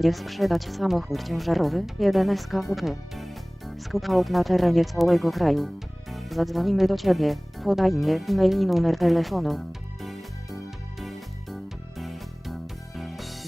Gdzie sprzedać samochód ciężarowy 1 SKUP. Skup aut na terenie całego kraju. Zadzwonimy do Ciebie. Podaj imię, e-mail i numer telefonu.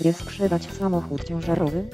Gdzie sprzedać samochód ciężarowy?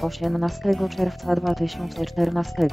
18 czerwca 2014.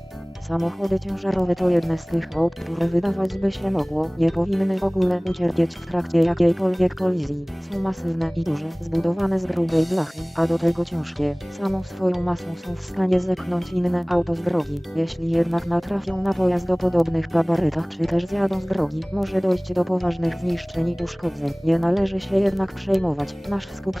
Samochody ciężarowe to jedne z tych aut, które wydawać by się mogło, nie powinny w ogóle ucierpieć w trakcie jakiejkolwiek kolizji. Są masywne i duże, zbudowane z grubej blachy, a do tego ciężkie. Samą swoją masą są w stanie zepchnąć inne auto z drogi. Jeśli jednak natrafią na pojazd o podobnych gabarytach, czy też zjadą z drogi, może dojść do poważnych zniszczeń i uszkodzeń. Nie należy się jednak przejmować. Nasz skup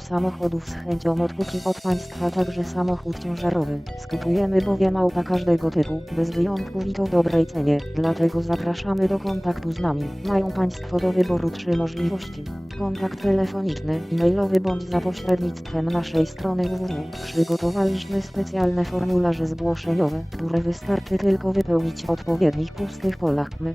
samochodów z chęcią odkupi od państwa także samochód ciężarowy. Skupujemy bowiem auta każdego typu, bez wyjątków i to dobrej cenie. Dlatego zapraszamy do kontaktu z nami. Mają Państwo do wyboru trzy możliwości. Kontakt telefoniczny, e-mailowy bądź za pośrednictwem naszej strony www. Przygotowaliśmy specjalne formularze zgłoszeniowe, które wystarczy tylko wypełnić w odpowiednich pustych polach. My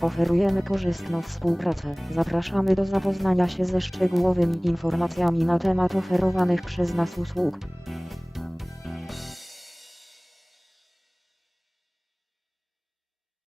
oferujemy korzystną współpracę. Zapraszamy do zapoznania się ze szczegółowymi informacjami na temat oferowanych przez nas usług.